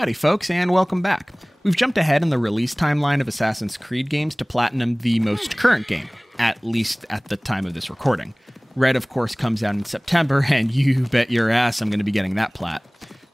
Howdy, folks, and welcome back. We've jumped ahead in the release timeline of Assassin's Creed games to Platinum the most current game, at least at the time of this recording. Red, of course, comes out in September, and you bet your ass I'm going to be getting that plat.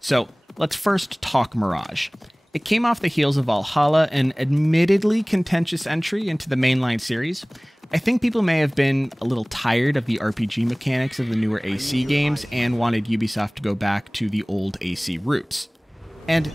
So, let's first talk Mirage. It came off the heels of Valhalla, an admittedly contentious entry into the mainline series. I think people may have been a little tired of the RPG mechanics of the newer AC games and wanted Ubisoft to go back to the old AC roots. And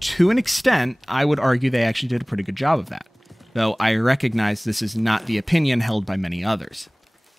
to an extent, I would argue they actually did a pretty good job of that, though I recognize this is not the opinion held by many others.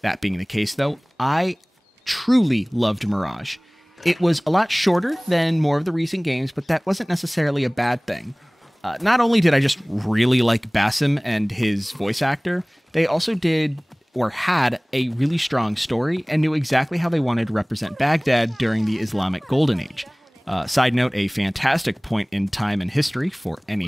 That being the case, though, I truly loved Mirage. It was a lot shorter than more of the recent games, but that wasn't necessarily a bad thing. Uh, not only did I just really like Basim and his voice actor, they also did or had a really strong story and knew exactly how they wanted to represent Baghdad during the Islamic Golden Age. Uh, side note, a fantastic point in time and history for any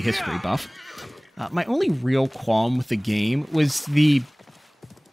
history buff. Uh, my only real qualm with the game was the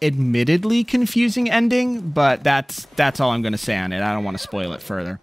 admittedly confusing ending, but that's that's all I'm going to say on it. I don't want to spoil it further.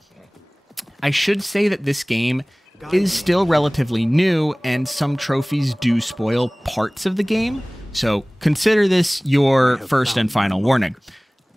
I should say that this game is still relatively new, and some trophies do spoil parts of the game. So consider this your first and final warning.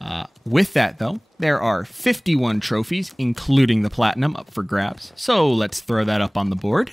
Uh, with that, though, there are 51 trophies, including the platinum, up for grabs. So let's throw that up on the board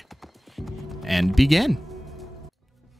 and begin.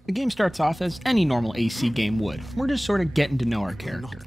The game starts off as any normal AC game would. We're just sort of getting to know our character.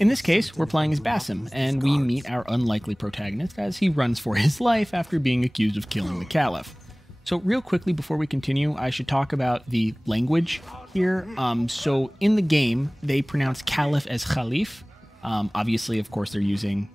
In this case, we're playing as Basim, and we meet our unlikely protagonist as he runs for his life after being accused of killing the Caliph. So, real quickly before we continue, I should talk about the language here. Um, so, in the game, they pronounce Caliph as Khalif, um, obviously, of course, they're using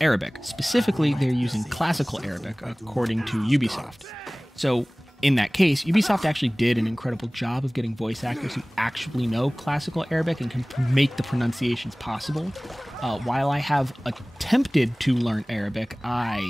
Arabic. Specifically, they're using classical Arabic, according to Ubisoft. So, in that case, Ubisoft actually did an incredible job of getting voice actors who actually know classical Arabic and can make the pronunciations possible. Uh, while I have attempted to learn Arabic, I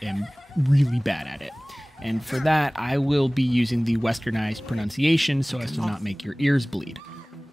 am really bad at it. And for that, I will be using the westernized pronunciation so as to not make your ears bleed.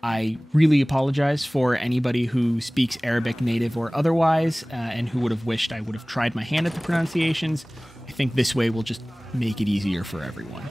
I really apologize for anybody who speaks Arabic native or otherwise, uh, and who would have wished I would have tried my hand at the pronunciations. I think this way will just make it easier for everyone.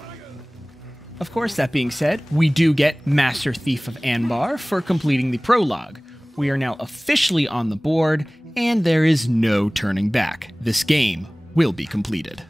Of course, that being said, we do get Master Thief of Anbar for completing the prologue. We are now officially on the board, and there is no turning back. This game will be completed.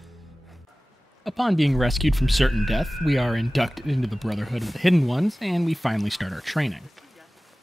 Upon being rescued from certain death, we are inducted into the Brotherhood of the Hidden Ones, and we finally start our training.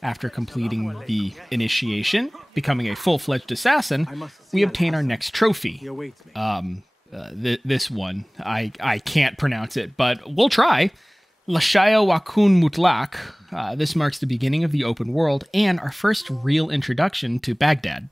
After completing the initiation, becoming a full fledged assassin, we obtain our next trophy. Um, uh, th- this one, I, I can't pronounce it, but we'll try. Lashaya Wakun Mutlak. Uh, this marks the beginning of the open world and our first real introduction to Baghdad.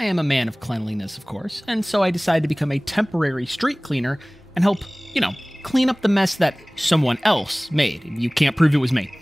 I am a man of cleanliness, of course, and so I decided to become a temporary street cleaner and help, you know, clean up the mess that someone else made. You can't prove it was me.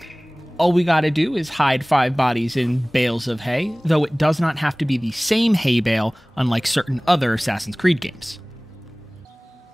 All we gotta do is hide five bodies in bales of hay, though it does not have to be the same hay bale, unlike certain other Assassin's Creed games.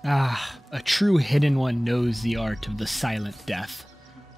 Ah, a true hidden one knows the art of the silent death.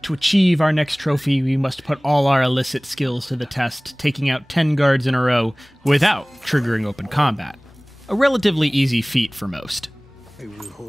To achieve our next trophy, we must put all our illicit skills to the test, taking out 10 guards in a row without triggering open combat. A relatively easy feat for most.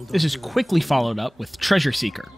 This is quickly followed up with Treasure Seeker.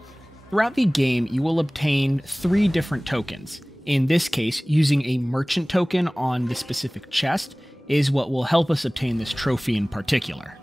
Throughout the game, you will obtain three different tokens. In this case, using a merchant token on the specific chest is what will help us obtain this trophy in particular.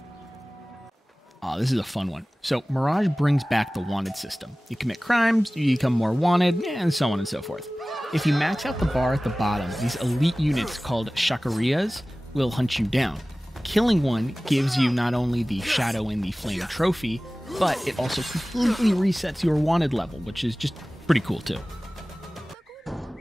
Oh, this is a fun one. So, Mirage brings back the wanted system. You commit crimes, you become more wanted, and so on and so forth. If you max out the bar at the bottom, these elite units called Shakiriyyas will hunt you down. Killing one gives you not only the Shadow and the Flame trophy, but it also completely resets your wanted level, which is just pretty cool too.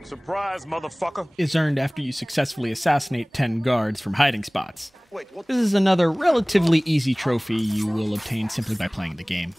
Surprise, motherfucker! Is earned after you successfully assassinate 10 guards from hiding spots. This is another relatively easy trophy you will obtain simply by playing the game.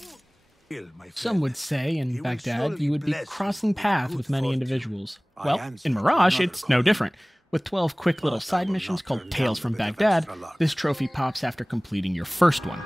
Some would say in Baghdad you would be crossing paths with many individuals. Well, in Mirage, it's no different. With 12 quick little side missions called Tales from Baghdad, this trophy pops after completing your first one.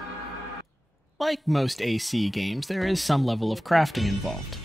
Like most AC games, there is some level of crafting involved.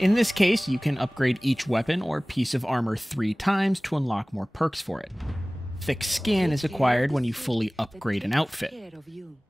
In this case, you can upgrade each weapon or piece of armor three times to unlock more perks for it. Thick skin is acquired when you fully upgrade an outfit.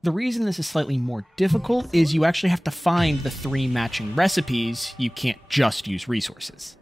The reason this is slightly more difficult is you actually have to find the three matching recipes, you can't just use resources.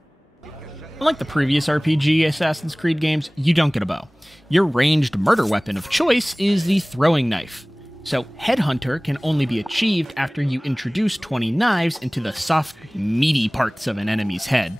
Unlike the previous RPG Assassin's Creed games, you don't get a bow. Your ranged murder weapon of choice is the throwing knife. So, Headhunter can only be achieved after you introduce 20 knives into the soft, meaty parts of an enemy's head.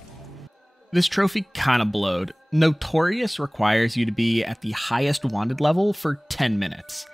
This trophy kinda blowed. Notorious requires you to be at the highest wanted level for 10 minutes.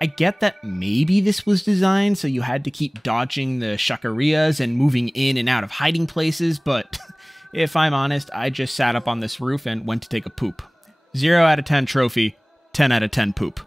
I get that maybe this was designed so you had to keep dodging the shakiriyyas and moving in and out of hiding places, but If I'm honest, I just sat up on this roof and went to take a poop. 0 out of 10 trophy, 10 out of 10 poop.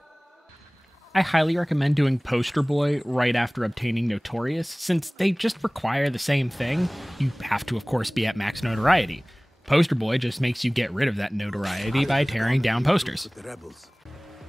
I highly recommend doing Poster Boy right after obtaining Notorious, since they just require the same thing. You have to, of course, be at max notoriety. Poster Boy just makes you get rid of that notoriety by tearing down posters.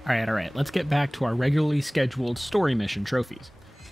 Alright, alright, let's get back to our regularly scheduled story mission trophies.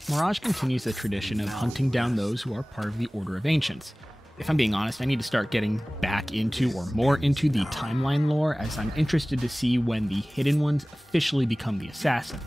Mirage continues the tradition of hunting down those who are part of the Order of Ancients if I'm being honest, I need to start getting back into or more into the timeline lore as I'm interested to see when the Hidden Ones officially become the Assassins.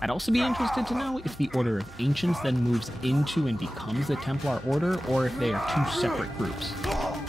I'd also be interested to know if the Order of Ancients then moves into and becomes the Templar Order or if they are two separate groups.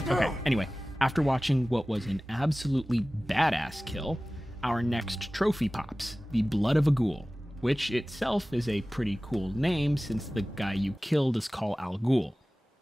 Okay, anyway, after watching what was an absolutely badass kill, our next trophy pops, the Blood of a Ghoul, which itself is a pretty cool name since the guy you killed is called Al Ghul,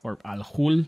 or Al Ghul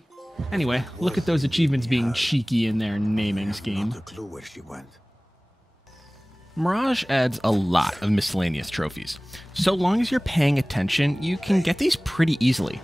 Anyway, look at those achievements being cheeky in their naming scheme. Mirage adds a lot of miscellaneous trophies. So long as you're paying attention, you can get these pretty easily.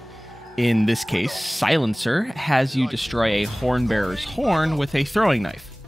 In this case, Silencer has you destroy a hornbearer's horn with a throwing knife.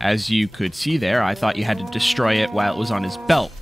As you could see there, I thought you had to destroy it while it was on his belt.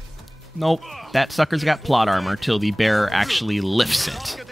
Nope, that sucker's got plot armor till the bearer actually lifts it.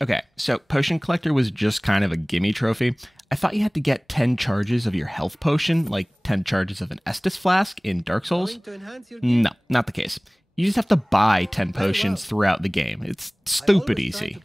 Okay, so Potion Collector was just kind of a gimme trophy. I thought you had to get 10 charges of your health potion, like 10 charges of an Estus flask in Dark Souls. No, not the case. You just have to buy 10 potions throughout the game. It's stupid easy.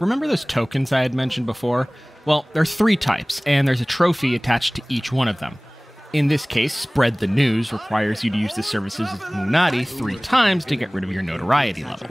Remember those tokens I had mentioned before? Well, there are three types, and there's a trophy attached to each one of them. In this case, Spread the News requires you to use the services of Illuminati three times to get rid of your notoriety level.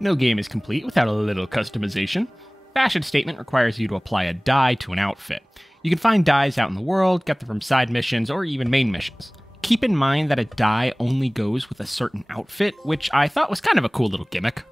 No game is complete without a little customization. Fashion Statement requires you to apply a dye to an outfit. You can find dyes out in the world, get them from side missions, or even main missions. Keep in mind that a dye only goes with a certain outfit, which I thought was kind of a cool little gimmick.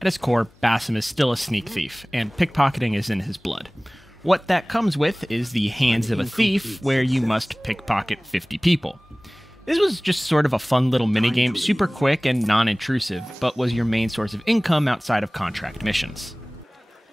At his core, Basim is still a sneak thief, and pickpocketing is in his blood. What that comes with is the Hands of a Thief, where you must pickpocket 50 people. This was just sort of a fun little minigame, super quick and non intrusive, but was your main source of income outside of contract missions.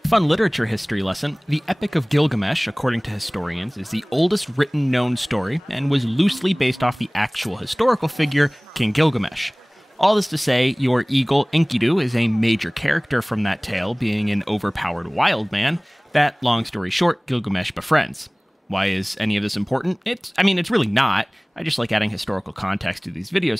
Fun literature history lesson The Epic of Gilgamesh, according to historians, is the oldest written known story and was loosely based off the actual historical figure, King Gilgamesh. All this to say, your eagle Enkidu is a major character from that tale, being an overpowered wild man that, long story short, Gilgamesh befriends. Why is any of this important? It's, I mean, it's really not. I just like adding historical context to these videos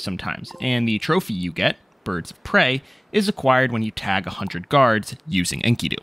sometimes. And the trophy you get, Birds of Prey, is acquired when you tag 100 guards using Enkidu.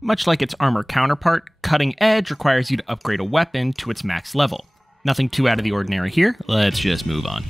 Much like its armor counterpart, Cutting Edge requires you to upgrade a weapon to its max level. Nothing too out of the ordinary here, let's just move on.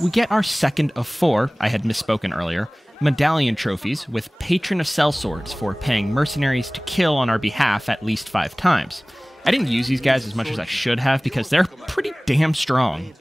We get our second of four, I had misspoken earlier, medallion trophies with Patron of Sellswords for paying mercenaries to kill on our behalf at least five times. I didn't use these guys as much as I should have because they're pretty damn strong.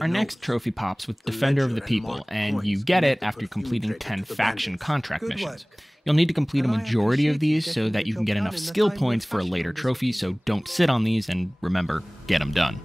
Our next trophy pops with Defender of the People, and you get it after completing 10 faction contract missions. You'll need to complete a majority of these so that you can get enough skill points for a later trophy, so don't sit on these and remember, get them done.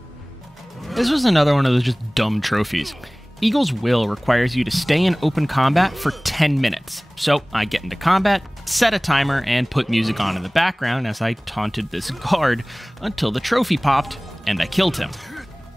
This was another one of those just dumb trophies. Eagle's Will requires you to stay in open combat for 10 minutes. So I get into combat, set a timer, and put music on in the background as I taunted this guard until the trophy popped and I killed him.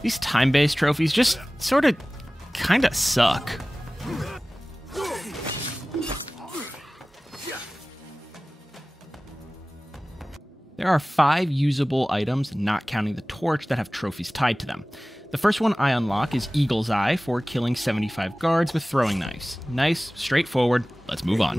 These time based trophies just sort of kinda suck. There are five usable items, not counting the torch, that have trophies tied to them. The first one I unlock is Eagle's Eye for killing 75 guards with throwing knives. Nice, straightforward, let's move on.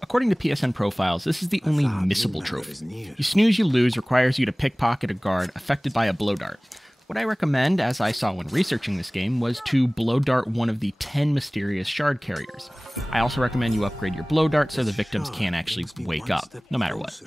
According to PSN profiles, this is the only missable trophy. You snooze, you lose requires you to pickpocket a guard affected by a blow dart. What I recommend, as I saw when researching this game, was to blow dart one of the 10 mysterious shard carriers. I also recommend you upgrade your blow dart so the victims can't actually wake up, no matter what.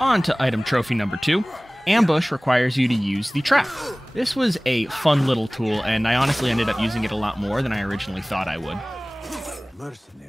On to item trophy number 2. Ambush requires you to use the trap. This was a fun little tool, and I honestly ended up using it a lot more than I originally thought I would.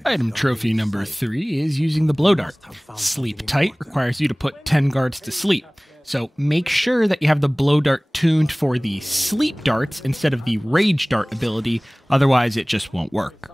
Item trophy number 3 is using the blow dart. Sleep Tight requires you to put 10 guards to sleep. So make sure that you have the blow dart tuned for the sleep darts instead of the rage dart ability, otherwise it just won't work.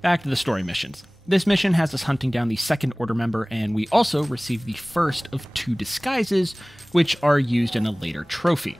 Back to the story missions. This mission has us hunting down the second order member, and we also receive the first of two disguises, which are used in a later trophy.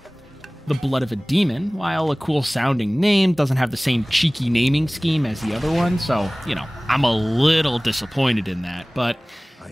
The Blood of a Demon, while a cool sounding name, doesn't have the same cheeky naming scheme as the other one, so, you know, I'm a little disappointed in that, but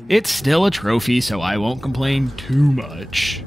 it's still a trophy, so I won't complain too much.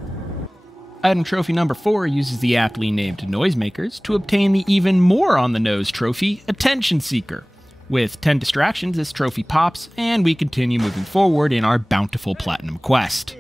Item trophy number 4 uses the aptly named Noisemakers to obtain the even more on the nose trophy, Attention Seeker. With 10 distractions, this trophy pops, and we continue moving forward in our bountiful platinum quest.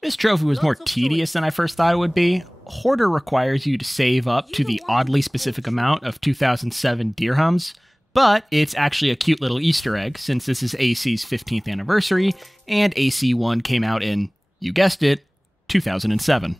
This trophy was more tedious than I first thought it would be. Hoarder requires you to save up to the oddly specific amount of 2007 dirhams, but it's actually a cute little Easter egg since this is AC's 15th anniversary, and AC1 came out in, you guessed it, 2007.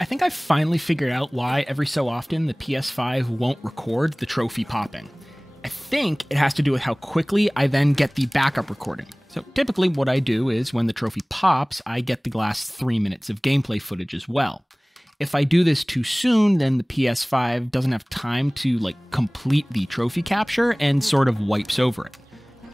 I think I've finally figured out why every so often the PS5 won't record the trophy popping. I think it has to do with how quickly I then get the backup recording. So typically what I do is when the trophy pops, I get the last three minutes of gameplay footage as well if I do this too soon, then the PS5 doesn't have time to like complete the trophy capture and sort of wipes over it.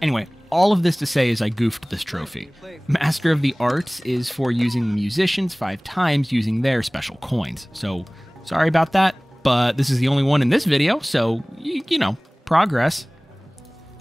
Anyway, all of this to say is I goofed this trophy. Master of the Arts is for using the musicians five times using their special coins. So sorry about that, but this is the only one in this video, so you know, progress.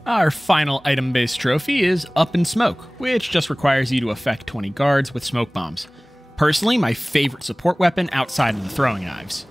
Our final item-based trophy is Up in Smoke, which just requires you to affect 20 guards with smoke bombs. Personally, my favorite support weapon outside of the throwing knives.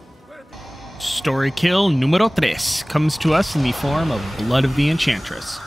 Story kill numero tres comes to us in the form of Blood of the Enchantress.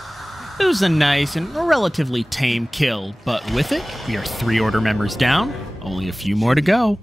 It was a nice and relatively tame kill, but with it, we are three order members down, only a few more to go.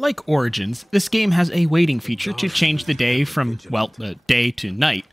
Like Origins, this game has a waiting feature to change the day from, well, day to night.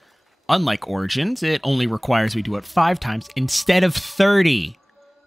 Unlike Origins, it only requires we do it five times instead of 30.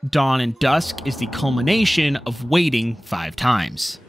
Dawn and Dusk is the culmination of waiting five times.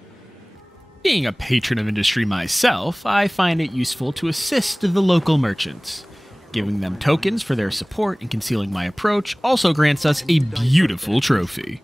Being a patron of industry myself, I find it useful to assist the local merchants. Giving them tokens for their support and concealing my approach also grants us a beautiful trophy.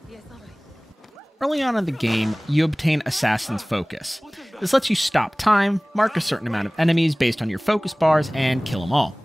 Early on in the game, you obtain Assassin's Focus. This lets you stop time, mark a certain amount of enemies based on your focus bars, and kill them all.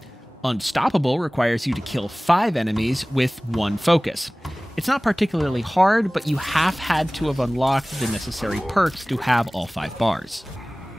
Unstoppable requires you to kill 5 enemies with one focus. It's not particularly hard, but you have had to have unlocked the necessary perks to have all five bars.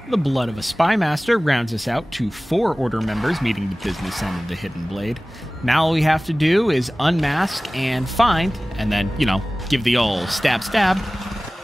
The Blood of a Spy Master rounds us out to four Order members meeting the business end of the Hidden Blade. Now all we have to do is unmask and find, and then, you know, give the old stab stab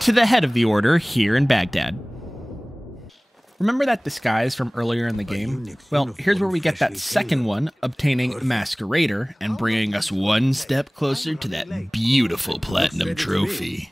to the head of the Order here in Baghdad. Remember that disguise from earlier in the game? Well, here's where we get that second one, obtaining Masquerader and bringing us one step closer to that beautiful platinum trophy.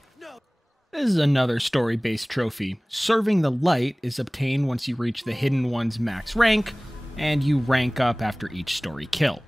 This is another story-based trophy. Serving the Light is obtained once you reach the Hidden One's max rank, and you rank up after each story kill.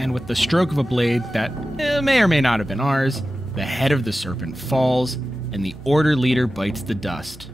And with the stroke of a blade that eh, may or may not have been ours, the head of the serpent falls, and the Order leader bites the dust,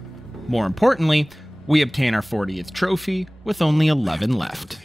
more importantly, we obtain our 40th trophy with only 11 left.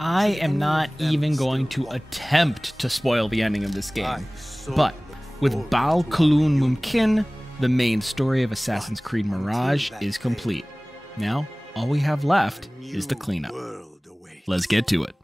I am not even going to attempt to spoil the ending of this game, but with Bal Kulun Mumkin, the main story of Assassin's Creed Mirage is complete. Now, all we have left is the cleanup. Let's get to it.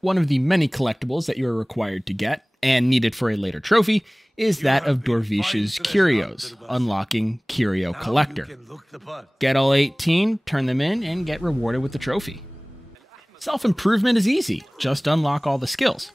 One of the many collectibles that you are required to get, and needed for a later trophy, is that of Dorvish's Curios, unlocking Curio Collector. Get all 18, turn them in, and get rewarded with the trophy. Self improvement is easy, just unlock all the skills.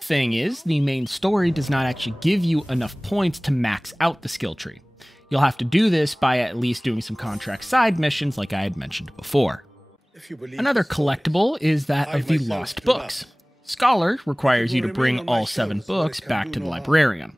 Thing is, the main story does not actually give you enough points to max out the skill tree. You'll have to do this by at least doing some contract side missions like I had mentioned before. Another collectible is that of the Lost Books. Scholar requires you to bring all seven books back to the librarian.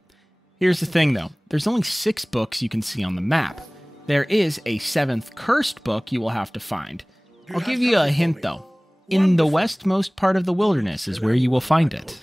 Here's the thing though there's only six books you can see on the map. There is a seventh cursed book you will have to find. I'll give you a hint though. In the westmost part of the wilderness is where you will find it.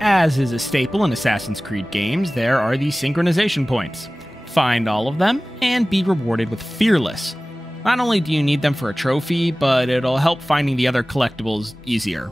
As is a staple in Assassin's Creed games, there are the synchronization points. Find all of them and be rewarded with Fearless. Not only do you need them for a trophy, but it'll help finding the other collectibles easier.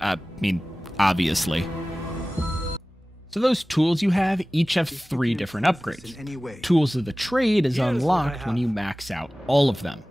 I mean, obviously. So those tools you have each have three different upgrades. Tools of the Trade is unlocked when you max out all of them.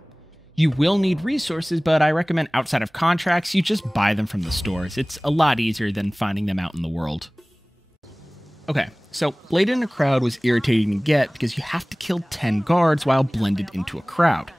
You will need resources, but I recommend outside of contracts, you just buy them from the stores. It's a lot easier than finding them out in the world. Okay, so Blade in a crowd was irritating to get because you have to kill 10 guards while blended into a crowd.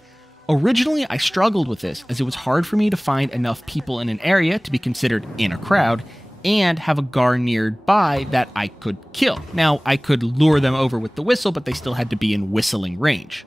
Originally, I struggled with this as it was hard for me to find enough people in an area to be considered in a crowd and have a guard nearby that I could kill. Now, I could lure them over with the whistle, but they still had to be in whistling range.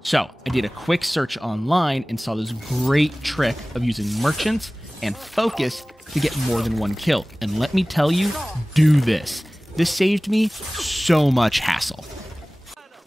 So I did a quick search online and saw this great trick of using merchants and focus to get more than one kill. And let me tell you, do this. This saved me so much hassle.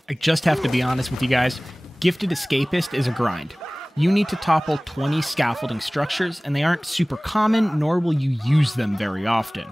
I just have to be honest with you guys. Gifted Escapist is a grind. You need to topple 20 scaffolding structures, and they aren't super common, nor will you use them very often.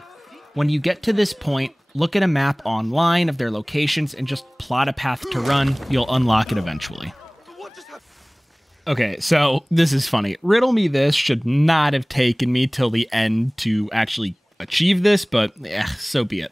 When you get to this point, look at a map online of their locations and just plot a path to run. You'll unlock it eventually. Okay, so this is funny. Riddle Me This should not have taken me till the end to actually achieve this, but eh, so be it.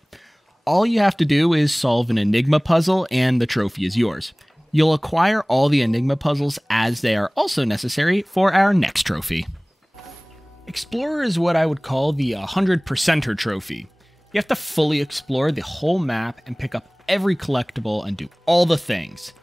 All you have to do is solve an Enigma puzzle and the trophy is yours. You'll acquire all the Enigma puzzles as they are also necessary for our next trophy. Explorer is what I would call the 100%er trophy. You have to fully explore the whole map and pick up every collectible and do all the things.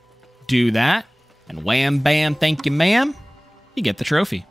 Do that, and wham bam, thank you ma'am, you get the trophy.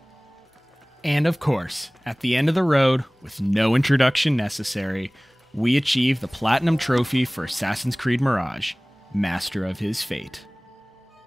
And of course, at the end of the road, with no introduction necessary, we achieve the Platinum Trophy for Assassin's Creed Mirage, Master of His Fate.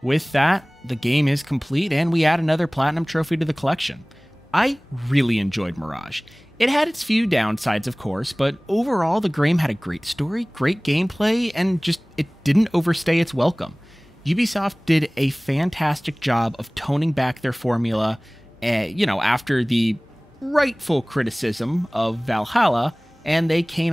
With that, the game is complete and we add another Platinum Trophy to the collection. I really enjoyed Mirage. It had its few downsides, of course, but overall, the game had a great story, great gameplay, and just it didn't overstay its welcome. Ubisoft did a fantastic job of toning back their formula, uh, you know, after the rightful criticism of Valhalla, and they came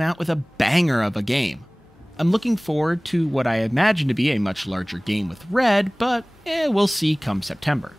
out with a banger of a game. I'm looking forward to what I imagine to be a much larger game with Red, but eh, we'll see come September.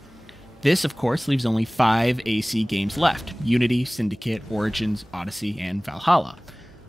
This, of course, leaves only five AC games left Unity, Syndicate, Origins, Odyssey, and Valhalla.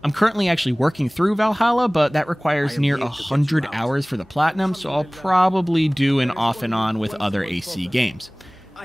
I'm currently actually working through Valhalla, but that requires near 100 hours for the platinum, so I'll probably do an off and on with other AC games.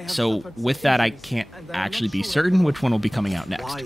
So, with that, I can't actually be certain which one will be coming out next.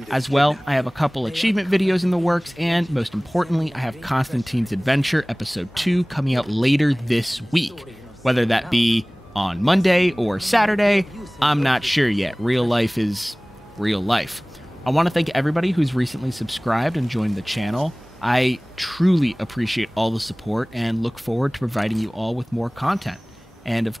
As well, I have a couple achievement videos in the works, and most importantly, I have Constantine's Adventure Episode 2 coming out later this week. Whether that be on Monday or Saturday. I'm not sure yet. Real life is real life. I want to thank everybody who's recently subscribed and joined the channel. I truly appreciate all the support and look forward to providing you all with more content. And of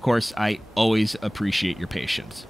course, I always appreciate your patience.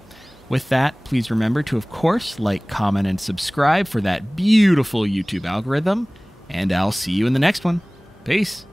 With that, please remember to, of course, like, comment, and subscribe for that beautiful YouTube algorithm. And I'll see you in the next one. Peace.